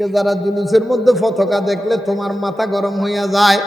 আজকে যারা জুলুসের মধ্যে পতাকা দেখলে তোমার মাথা গরম হইয়া যায়,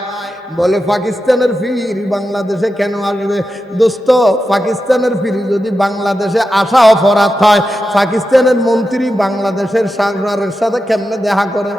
বলে পাকিস্তানের ফির বাংলাদেশে কেন আসবে? দোস্ত, পাকিস্তানের ফির যদি বাংলাদেশে আসা অপরাধ হয়, পাকিস্তানের মন্ত্রী বাংলাদেশের সরকারের সাথে কেমনে দেখা করে?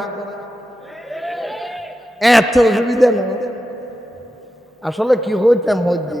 এত অসুবিধা না। আসলে কি হইতাম হইতে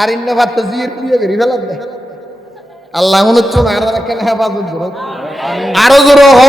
আর ইন্না ভাত জিয়ে দিয়ে বেরিয়ে ফেলাম দেখ আল্লাহ মনে হচ্ছে আরও জোর। হ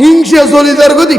হিংসে চলিদার গদি।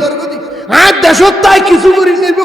আর দেশত তাই কিছু করি নেবে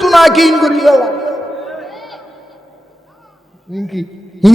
তো না কিন করি কি? কি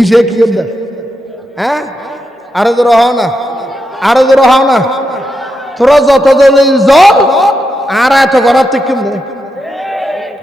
হ্যাঁ? আরও জোর হও না। আরও জোর হও না। তোরা যত জলে, আর এত করার থেকে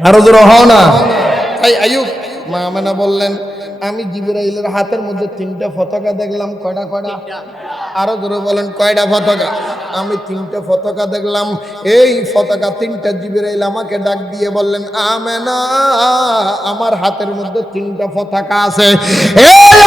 আরও জোর হও না। তাই আয়ুব মা বললেন, আমি জিবরাইলের হাতের মধ্যে তিনটা পতাকা দেখলাম, কয়টা কয়টা? আরও জোরে বলেন, কয়টা পতাকা আমি তিনটা পতাকা দেখলাম, এই পতাকা তিনটা জিবরাইল আমাকে ডাক দিয়ে বললেন, আমেনা, আমার হাতের মধ্যে তিনটা পতাকা আছে।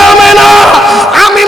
আমেনা, আমি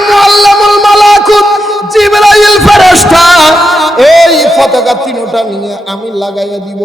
এই পতাকা তিনটা নিয়ে আমি লাগাইয়া দিব।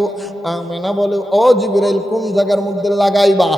আমেনা বলে, ও জিবরাইল, কোন জায়গার মধ্যে লাগাইবা?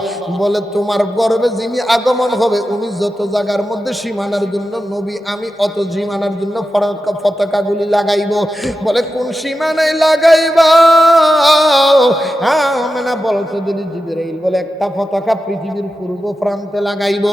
বলে, তোমার গর্বে যিনি আগমন হবে, উনি যত জায়গার মধ্যে সীমানার জন্য নবী, আমি অত সীমানার জন্য পতাকাগুলি লাগাইব। বলে, কোন সীমানায় লাগাইবা? আমেনা বলতো যদি জিবরাইল বলে, একটা পতাকা পৃথিবীর পূর্ব প্রান্তে লাগাইব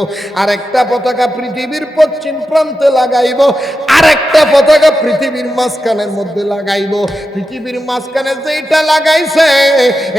আর একটা পতাকা পৃথিবীর পশ্চিম প্রান্তে লাগাইব আর একটা পতাকা পৃথিবীর মাঝখানের মধ্যে লাগাইব। পৃথিবীর মাঝখানে যেটা লাগাইছে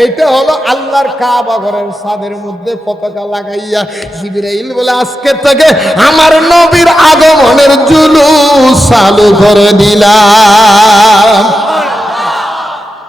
এটা হলো আল্লাহর কাবা ঘরের ছাদের মধ্যে পতাকা লাগাইয়া জিবরাইল বলে, আজকে থেকে আমার নবীর আগমনের জুলুস চালু করে দিলাম।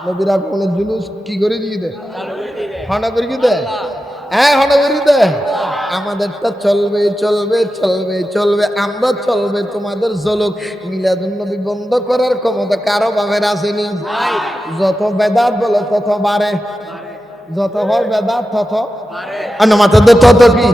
নবীর আগমনের জুলুস কি করে দিয়ে দেয়? হনা করে কি দেয়? হ্যাঁ আমাদেরটা চলবে চলবে চলবে চলবে। আমরা চলবে তোমাদের বন্ধ করার ক্ষমতা কারও বাবের আসেনি। যত বেদাত বলে তত বাড়ে। যত হয় বেদাত তত তত কি?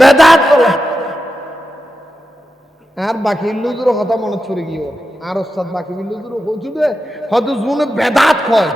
বেদাত বলে। আর বাকি লুজুর কথা মনে ছড়ে গিয়ে আর ওস্তাদ বাকি লুজুর হচ্ছে হয়তো জুনে বেদাত হয়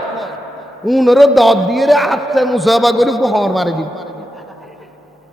উনারও দর দিয়ে রে আচ্ছা মুসাফা করে হর মারে দিব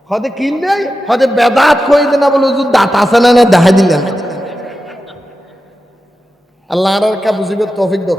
হতে কিনলে হতে বেদাত কই না বলে হুজুর দাঁত আছে না দেখা দিলেন। আল্লাহ আর কা বুঝিবে তফিক দাও।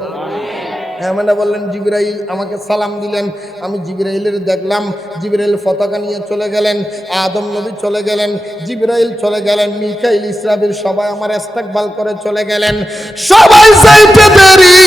এমন বললেন, জিবরাইল আমাকে সালাম দিলেন। আমি জিবরাইলের দেখলাম, জিবরাইল ফতাকা নিয়ে চলে গেলেন, আদম নবী চলে গেলেন, জিবরাইল চলে গেলেন, মিকাইল ইসরাবিল সবাই আমার ইস্তেকবাল করে চলে গেলেন। সবাই যাইতে দেরি।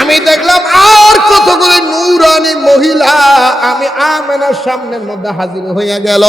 আমি দেখলাম আর কতগুলো নূরানি মহিলা আমি আমেনার সামনের মধ্যে হাজির হয়ে গেল।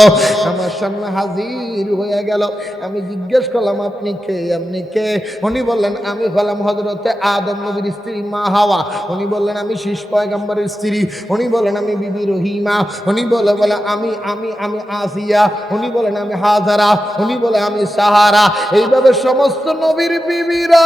আমার সামনে হাজির হয়ে গেল। আমি জিজ্ঞেস করলাম, আপনি কে? আপনি কে? উনি বললেন, আমি হলাম হজরতে আদম নবীর স্ত্রী মা হাওয়া। উনি বললেন, আমি শীষ পয়গাম্বরের স্ত্রী। উনি বলেন আমি বিবি রহিমা। উনি বলে বলে, আমি আমি আমি আসিয়া। উনি বলেন, আমি হাজারা। উনি বলে, আমি সাহারা। এইভাবে সমস্ত নবীর বিবিরা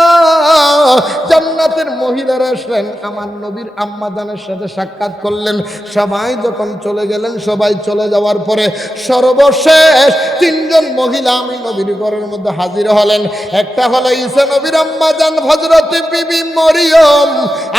জান্নাতের মহিলারা আসলেন। আমার নবীর আম্মাদানের সাথে সাক্ষাৎ করলেন। সবাই যখন চলে গেলেন, সবাই চলে যাওয়ার পরে সর্বশেষ তিনজন মহিলা আমি নবীর ঘরের মধ্যে হাজির হলেন। একটা হলো ঈসা নবীর আম্মাজান হজরত বিবি মরিয়ম।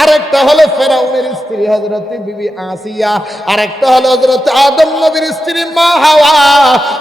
আর একটা হলো ফেরাউনের স্ত্রী হজরত বিবি আসিয়া। আর একটা হলো হজরত আদম নবীর স্ত্রী, মা হাওয়া।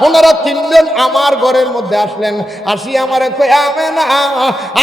ওনারা তিনজন আমার ঘরের মধ্যে আসলেন। আসি আমার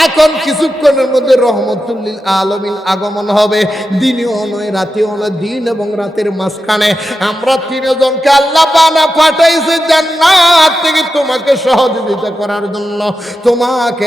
এখন কিছুক্ষণের মধ্যে রহমতুল্লিল আলমিন আগমন হবে। দিনেও নয়, রাতেও নয়, দিন এবং রাতের মাঝখানে। আমরা তিনজনকে আল্লাহ বানা পাঠাইছে জান্নাত থেকে তোমাকে সহযোগিতা করার জন্য, তোমাকে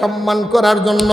সম্মান করার জন্য,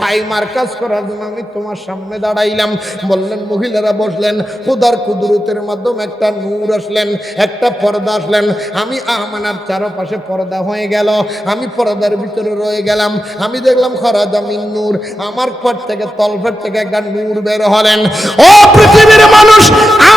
ভাই মার্কাজ করার জন্য আমি তোমার সামনে দাঁড়াইলাম। বললেন, মহিলারা বসলেন, খুদার কুদরতের মাধ্যমে একটা নূর আসলেন, একটা পর্দা আসলেন। আমি আমানার চারপাশে পর্দা হয়ে গেল, আমি পর্দার ভিতরে রয়ে গেলাম। আমি দেখলাম খরাজামিন নূর, আমার পর থেকে তলফের থেকে একটা নূর বের হলেন। ও পৃথিবীর মানুষ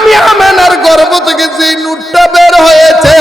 আমি আমেনার গর্ভ থেকে যে নূরটা বের হয়েছে,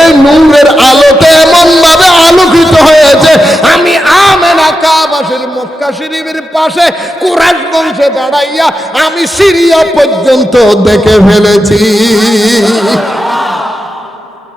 এই নূরের আলোতে এমন ভাবে আলোকিত হয়েছে, আমি আমেনা কাবাসের মক্কা শরীফের পাশে কুরাশ বংশে দাঁড়াইয়া আমি সিরিয়া পর্যন্ত দেখে ফেলেছি।